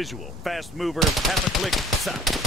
visual. Fast mover, half a click, south.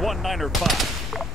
one niner five.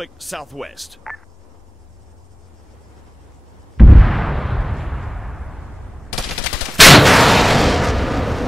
Click southwest.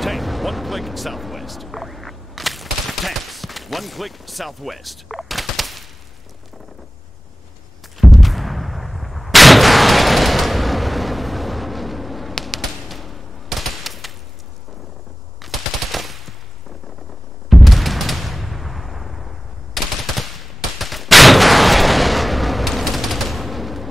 Tank, one click southwest. Tanks, one click southwest.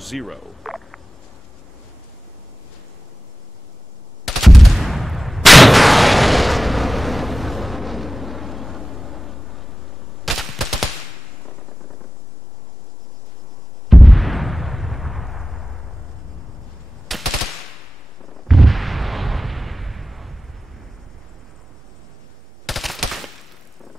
40.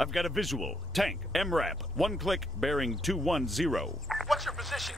I've got a visual. Tank, MRAP, one click, bearing 210. What's your position?